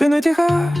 Ти не тиха,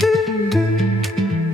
ти, ти,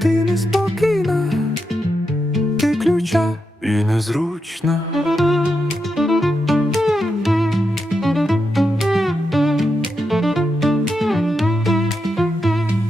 ти неспокійна, ти ключа. І незручна.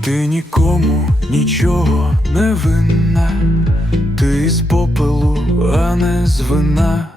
Ти нікому нічого не винна, ти з попелу, а не з вина.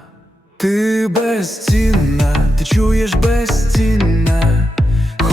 Ти безцінна, ти чуєш безцінна,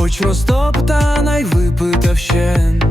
хоч розтоптана й випита вщент,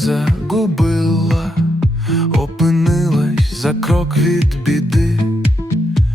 загубила, опинилась за крок від біди.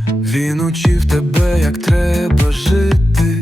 Він учив тебе, як треба жити.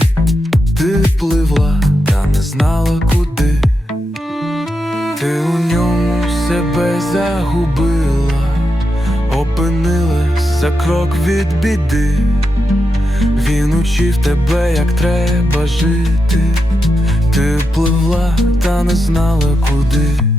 Ти пливла, та не знала куди. Ти у ньому себе загубила, опинилась за крок від біди. Він учив тебе, як треба жити. Ти пливла, та не знала куди.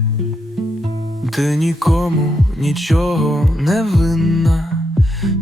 Ти нікому нічого не винна,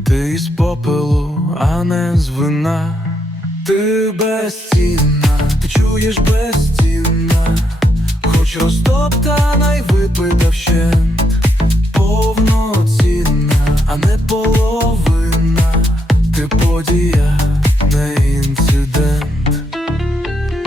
ти із попелу, а не з вина. Ти безцінна, ти чуєш безцінна, хоч розтоптана й випита вщент, повноцінна, а не половина, ти подія, не інцидент.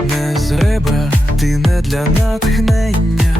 Не з ребра, ти не для натхнення,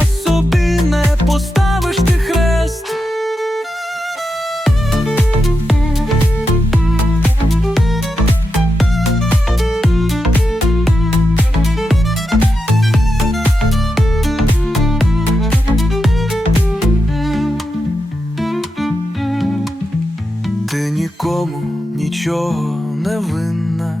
нічого не винна,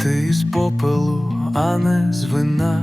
ти з попелу, а не з вина.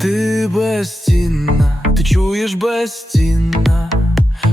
Ти безцінна, ти чуєш безцінна,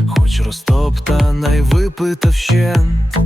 хоч розтоптана й випита вщент,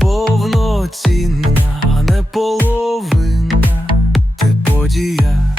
повноцінна, а не половина, ти подія.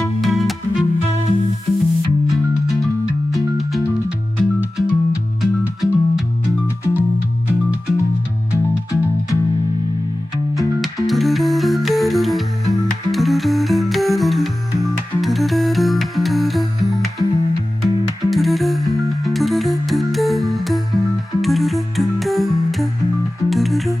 Do do do.